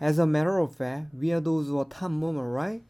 As a matter of fact, we are those who are top moment, right?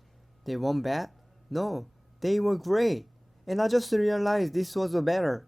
They weren't bad? No, they were great. And I just realized this was the better.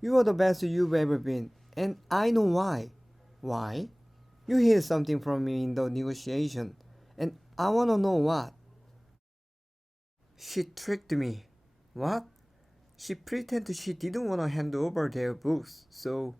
You are the best you've ever been, and I know why. Why? You hid something from me in the negotiation, and I wanna know what. She tricked me. What? She pretended she didn't want to hand over their books, so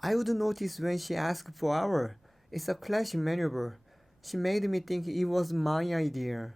I would notice when she asked for ours. It's a classic maneuver. She made me think it was my idea.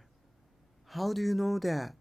How do you know that?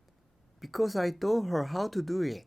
Because I told her how to do it.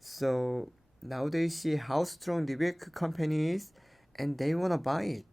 So now they see how strong the big company is and they wanna buy it.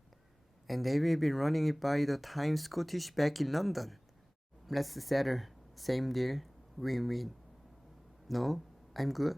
And they will be running it by the time Scottish back in London. Let's settle. Same deal. Win-win. No, I'm good.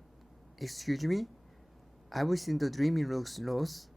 Excuse me? I was in the dreaming looks lost.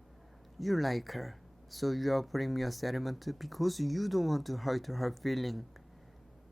You like her, so you are putting me a settlement because you don't want to hurt her feeling.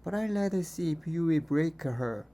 But I let her see if you will break her.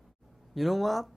You know what?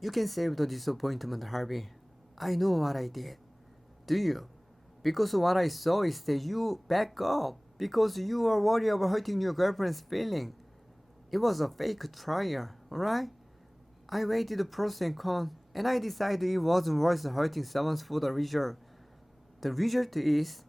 You can save the disappointment, Harvey. I know what I did. Do you? Because what I saw is that you back up because you are worried about hurting your girlfriend's feeling. It was a fake trial, alright? I weighed the pros and cons, and I decided it wasn't worth hurting someone for the result. The result is,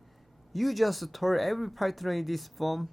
you just told every partner in this firm,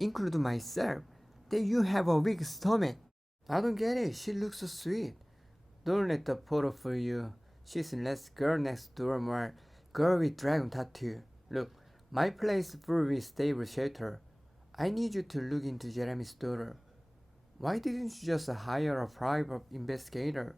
including myself, that you have a weak stomach. I don't get it. She looks so sweet. Don't let the photo fool you. She's less girl next door more girl with dragon tattoo. Look, my place is full with stable shelter. I need you to look into Jeremy's daughter. Why didn't you just hire a private investigator?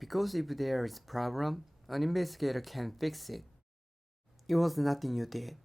Because if there is a problem, an investigator can fix it. It was nothing you did.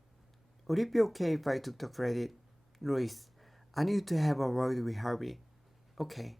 Would it be okay if I took the credit? Luis, I need to have a word with Harvey. Okay.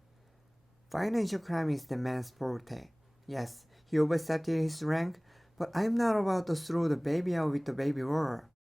Financial crime is the man's forte. Yes, he overstepped his rank, but I'm not about to throw the baby out with the baby water.